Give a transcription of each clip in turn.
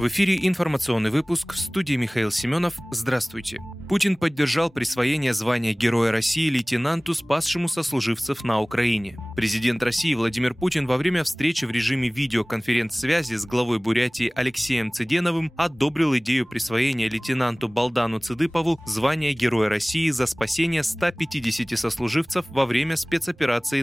В эфире информационный выпуск в студии Михаил Семенов. Здравствуйте. Путин поддержал присвоение звания Героя России лейтенанту, спасшему сослуживцев на Украине. Президент России Владимир Путин во время встречи в режиме видеоконференц-связи с главой Бурятии Алексеем Цыденовым одобрил идею присвоения лейтенанту Балдану Цыдыпову звания Героя России за спасение 150 сослуживцев во время спецоперации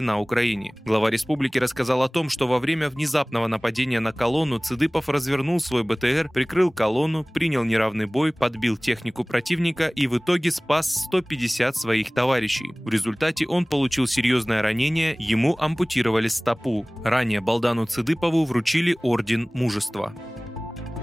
на Украине. Глава республики рассказал о том, что во время внезапного нападения на колонну Цыдыпов развернул свой БТР, прикрыл колонну, принял неравный бой, подбил технику противника и в итоге спас 150 своих товарищей. В результате он получил серьезное ранение, ему ампутировали стопу. Ранее Балдану Цыдыпову вручили Орден Мужества.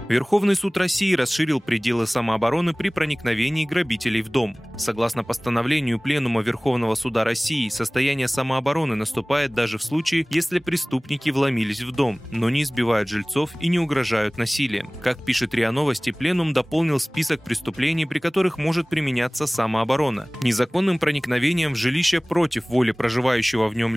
Верховный суд России расширил пределы самообороны при проникновении грабителей в дом. Согласно постановлению Пленума Верховного суда России, состояние самообороны наступает даже в случае, если преступники вломились в дом, но не избивают жильцов и не угрожают насилием. Как пишет РИА Новости, Пленум дополнил список преступлений, при которых может применяться самооборона. Незаконным проникновением в жилище против воли проживающего в нем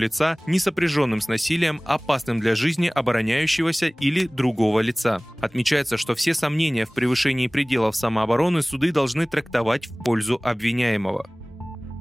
лица, не сопряженным с насилием, опасным для жизни обороняющегося или другого лица. Отмечается, что все сомнения в превышении пределов самообороны суды должны трактовать в пользу обвиняемого.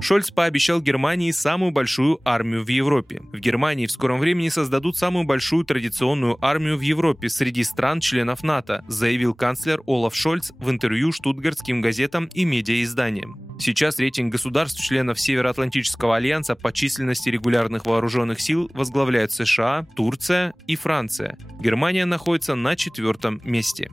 Шольц пообещал Германии самую большую армию в Европе. В Германии в скором времени создадут самую большую традиционную армию в Европе среди стран-членов НАТО, заявил канцлер Олаф Шольц в интервью штутгартским газетам и медиаизданиям. Сейчас рейтинг государств-членов Североатлантического альянса по численности регулярных вооруженных сил возглавляют США, Турция и Франция. Германия находится на четвертом месте.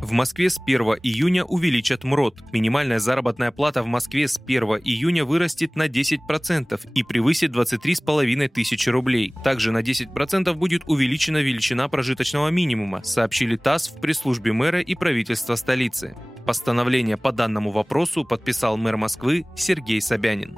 В Москве с 1 июня увеличат МРОД. Минимальная заработная плата в Москве с 1 июня вырастет на 10% и превысит 23,5 тысячи рублей. Также на 10% будет увеличена величина прожиточного минимума, сообщили ТАСС в пресс-службе мэра и правительства столицы. Постановление по данному вопросу подписал мэр Москвы Сергей Собянин.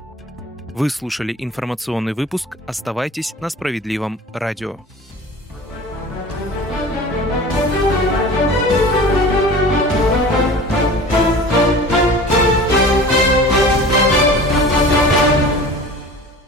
Вы слушали информационный выпуск. Оставайтесь на справедливом радио.